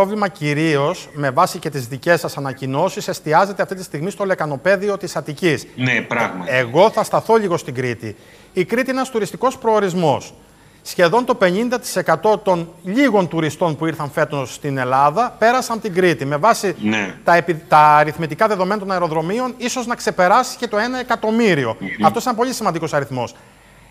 πρόβλημα κυρίως με βάση και τις δικές σας ανακοινώσεις εστιάζεται αυτή τη στιγμή στο λεκανοπέδιο της Αττικής. Ναι, πράγματι. Εγώ θα σταθώ λίγο στην Κρήτη. Η Κρήτη είναι ένας τουριστικός προορισμός. Σχεδόν το 50% των λίγων τουριστών που ήρθαν φέτος στην Ελλάδα πέρασαν την Κρήτη. Με βάση Ναι. τα, επι... τα αριθμητικά δεδομένα των αεροδρομίων, ίσως να ξεπεράσει και το 1 εκατομμύριο. Αυτός είναι ένας πολύ σημαντικός αριθμός.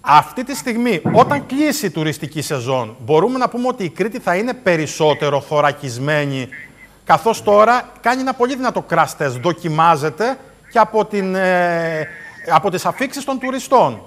Αυτή τη στιγμή, όταν κλείσει η τουριστική σεζόν, μπορούμε να πούμε ότι η Κρήτη θα είναι περισσότερο θωρακισμένη, καθώς τώρα κάνει ένα πολύ δυνατό crash test, δοκιμάζεται και από, την, ε, από τις αφήξεις των τουριστών.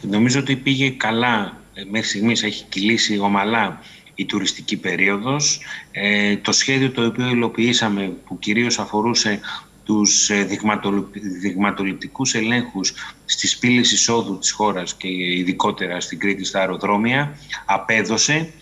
Νομίζω ότι πήγε καλά, ε, μέχρι στιγμής έχει κυλήσει ομαλά η τουριστική περίοδος. Ε, το σχέδιο το οποίο υλοποιήσαμε, που κυρίως αφορούσε τους ε, δειγματολου- δειγματοληπτικούς ελέγχους στις πύλες εισόδου της χώρας και ειδικότερα στην Κρήτη στα αεροδρόμια, απέδωσε.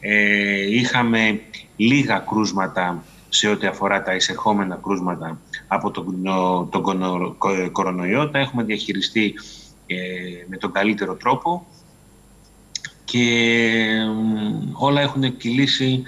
Ε, είχαμε λίγα κρούσματα σε ό,τι αφορά τα εισερχόμενα κρούσματα από τον, κονο- τον κονο- κο- κορονοϊό. Τα έχουμε διαχειριστεί ε, με τον καλύτερο τρόπο και μ, όλα έχουν κυλήσει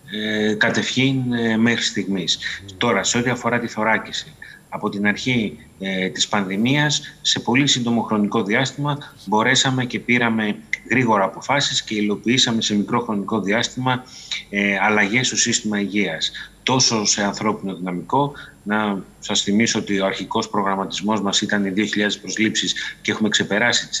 ε, κατευχήν ε, μέχρι στιγμής. Τώρα, σε ό,τι αφορά τη θωράκιση, από την αρχή ε, της πανδημίας, σε πολύ σύντομο χρονικό διάστημα, μπορέσαμε και πήραμε γρήγορα αποφάσεις και υλοποιήσαμε σε μικρό χρονικό διάστημα ε, αλλαγές στο σύστημα υγείας. Τόσο σε ανθρώπινο δυναμικό, να σας θυμίσω ότι ο αρχικός προγραμματισμός μας ήταν οι 2.000 προσλήψεις και έχουμε ξεπεράσει τις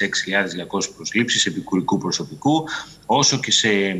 6.200 προσλήψεις επικουρικού προσωπικού, όσο και σε ε,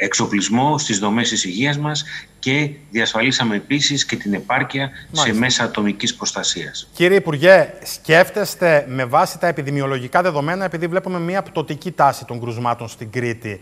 εξοπλισμό στις δομές της υγείας μας και διασφαλίσαμε επίσης και την επάρκεια σε Μάλιστα. μέσα ατομικής προστασίας. Κύριε Υπουργέ, σκέφτεστε με βάση τα επιδημιολογικά δεδομένα, επειδή βλέπουμε μια πτωτική τάση των κρουσμάτων στην Κρήτη,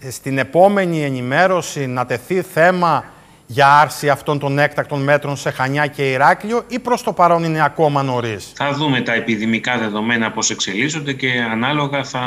ε, στην επόμενη ενημέρωση να τεθεί θέμα για άρση αυτών των έκτακτων μέτρων σε Χανιά και Ηράκλειο ή προς το παρόν είναι ακόμα νωρίς; Θα δούμε τα επιδημικά δεδομένα πώς εξελίσσονται και ανάλογα θα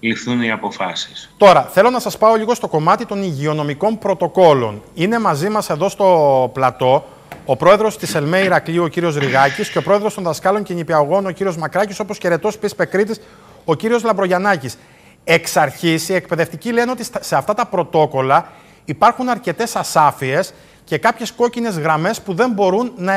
ληφθούν οι αποφάσεις. Τώρα, θέλω να σας πάω λίγο στο κομμάτι των υγειονομικών πρωτοκόλων. Είναι μαζί μας εδώ στο πλατό ο πρόεδρος της ΕΛΜΕ Ηρακλείου, ο κύριος Ριγάκης, και ο πρόεδρος των δασκάλων και νηπιαγωγών, ο κύριος Μακράκης, όπως και ρετός πις Πεκρίτης, ο κύριος Λαμπρογιαννάκης. Εξ αρχής, οι εκπαιδευτικοί λένε ότι στα- σε αυτά τα πρωτόκολλα υπάρχουν αρκετές ασάφειες και κάποιες κόκκινες γραμμές που δεν μπορούν να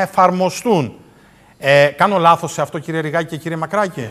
εφαρμοστούν. Ε, κάνω λάθος σε αυτό, κύριε Ριγάκη και κύριε Μακράκη;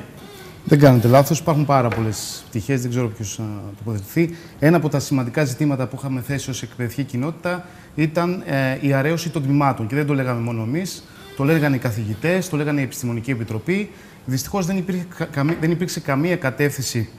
Δεν κάνετε λάθος. Υπάρχουν πάρα πολλές πτυχές, δεν ξέρω ποιος θα τοποθετηθεί. Ένα από τα σημαντικά ζητήματα που είχαμε θέσει ως εκπαιδευτική κοινότητα ήταν ε, η αρέωση των τμήματων. Και δεν το λέγαμε μόνο εμείς, το λέγανε οι καθηγητές, το λέγανε η Επιστημονική Επιτροπή. Δυστυχώς δεν, υπήρχε κα- καμή- δεν υπήρξε καμία κατεύθυνση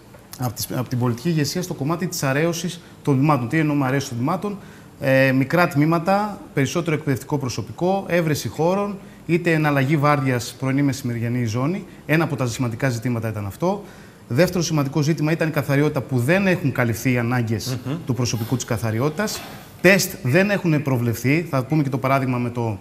από, τις- από την πολιτική ηγεσία στο κομμάτι της αρέωσης των τμήματων. Τι εννοούμε αρέωση των τμήματων, ε, μικρά τμήματα, περισσότερο εκπαιδευτικό προσωπικό, έβρεση χώρων, είτε εναλλαγή βάρδιας πρωινή μεσημεριανή ζώνη. Ένα από τα σημαντικά ζητήματα ήταν αυτό. Δεύτερο σημαντικό ζήτημα ήταν η καθαριότητα που δεν έχουν καλυφθεί οι ανάγκες του προσωπικού της καθαριότητας. Τεστ δεν έχουν προβλεφθεί. Θα πούμε και το παράδειγμα με το,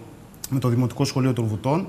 με το Δημοτικό Σχολείο των Βουτών.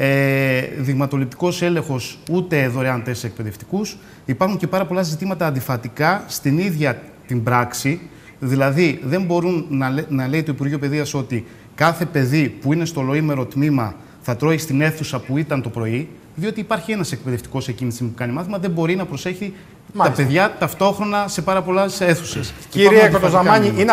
Ε, δειγματοληπτικός έλεγχος ούτε δωρεάν τεστ σε εκπαιδευτικούς. Υπάρχουν και πάρα πολλά ζητήματα αντιφατικά στην ίδια την πράξη. Δηλαδή, δεν μπορούν να, λέ- να λέει το Υπουργείο Παιδείας ότι κάθε παιδί που είναι στο λοήμερο τμήμα θα τρώει στην αίθουσα που ήταν το πρωί, διότι υπάρχει ένας εκπαιδευτικός εκείνη τη στιγμή που κάνει μάθημα, δεν μπορεί να προσέχει Μάλιστα. τα παιδιά ταυτόχρονα σε πάρα πολλές αίθουσες. Κύριε Κοτοζαμάνη, είναι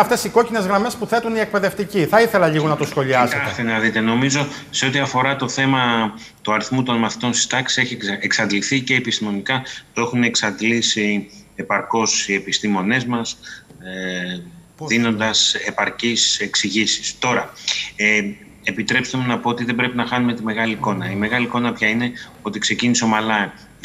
αυτές οι κόκκινες γραμμές που θέτουν οι εκπαιδευτικοί. Θα ήθελα λίγο να το σχολιάσετε. Κοιτάξτε να δείτε, νομίζω σε ό,τι αφορά το θέμα του αριθμού των μαθητών στις τάξεις έχει εξα- εξαντληθεί και επιστημονικά το έχουν εξαντλήσει επαρκώς οι επιστήμονές μας ε, δίνοντας επαρκείς εξηγήσεις. Τώρα, ε, επιτρέψτε μου να πω ότι δεν πρέπει να χάνουμε τη μεγάλη εικόνα. Η μεγάλη εικόνα πια είναι ότι ξεκίνησε ομαλά η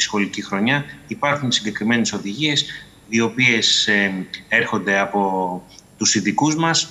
σχολική χρονιά. Υπάρχουν συγκεκριμένες οδηγίες οι οποίες ε, έρχονται από τους ειδικούς μας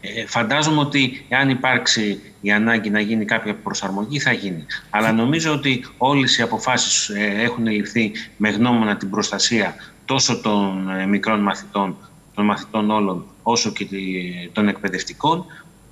ε, φαντάζομαι ότι αν υπάρξει η ανάγκη να γίνει κάποια προσαρμογή θα γίνει. Αλλά νομίζω ότι όλες οι αποφάσεις ε, έχουν ληφθεί με γνώμονα την προστασία τόσο των ε, μικρών μαθητών, των μαθητών όλων, όσο και τη- των εκπαιδευτικών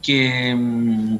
και μ,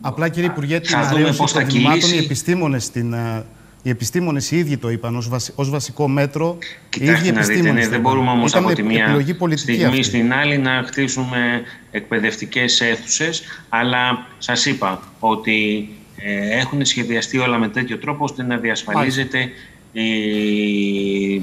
Απλά κύριε Υπουργέ, την Θα δούμε αρέωση πώς θα των τμήματων κυλήσει. οι επιστήμονες, την, ε, οι επιστήμονες οι ίδιοι το είπαν ως, βασι- ως βασικό μέτρο. οι Κοιτάξτε ίδιοι να δείτε, επιστήμονες ναι, το δεν είπαν. μπορούμε όμως Ήταν από τη μία επιλογή πολιτική στιγμή αυτή. στην άλλη να χτίσουμε εκπαιδευτικές αίθουσες, αλλά σας είπα ότι ε, έχουν σχεδιαστεί όλα με τέτοιο τρόπο ώστε να διασφαλίζεται η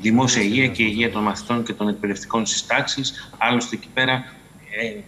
δημόσια υγεία και η υγεία των μαθητών και των εκπαιδευτικών συστάξεις. Άλλωστε εκεί πέρα ε,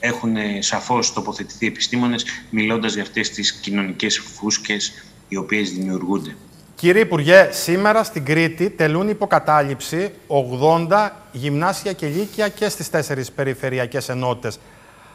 έχουν σαφώς τοποθετηθεί επιστήμονες μιλώντας για αυτές τις κοινωνικές φούσκες οι οποίες δημιουργούνται. Κύριε Υπουργέ, σήμερα στην Κρήτη τελούν υποκατάληψη 80 γυμνάσια και λύκεια και στις τέσσερις περιφερειακές ενότητες.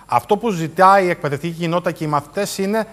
Αυτό που ζητάει η εκπαιδευτική κοινότητα και οι μαθητές είναι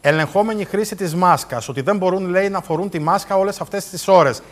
ελεγχόμενη χρήση της μάσκας, ότι δεν μπορούν, λέει, να φορούν τη μάσκα όλες αυτές τις ώρες.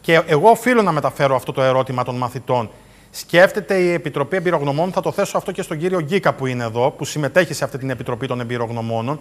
Και εγώ οφείλω να μεταφέρω αυτό το ερώτημα των μαθητών. Σκέφτεται η Επιτροπή Εμπειρογνωμών, θα το θέσω αυτό και στον κύριο Γκίκα που είναι εδώ, που συμμετέχει σε αυτή την Επιτροπή των Εμπειρογνωμόνων,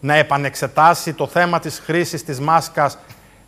να επανεξετάσει το θέμα της χρήσης της μάσκας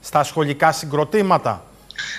στα σχολικά συγκροτήματα.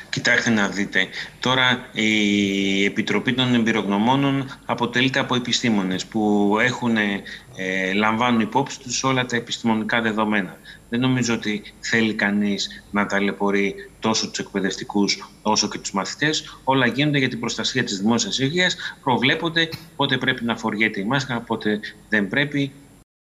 Κοιτάξτε να δείτε, τώρα η Επιτροπή των Εμπειρογνωμόνων αποτελείται από επιστήμονες που έχουν, ε, λαμβάνουν υπόψη τους όλα τα επιστημονικά δεδομένα. Δεν νομίζω ότι θέλει κανείς να ταλαιπωρεί τόσο τους εκπαιδευτικούς όσο και τους μαθητές. Όλα γίνονται για την προστασία της δημόσιας υγείας, προβλέπονται πότε πρέπει να φοριέται η μάσκα, πότε δεν πρέπει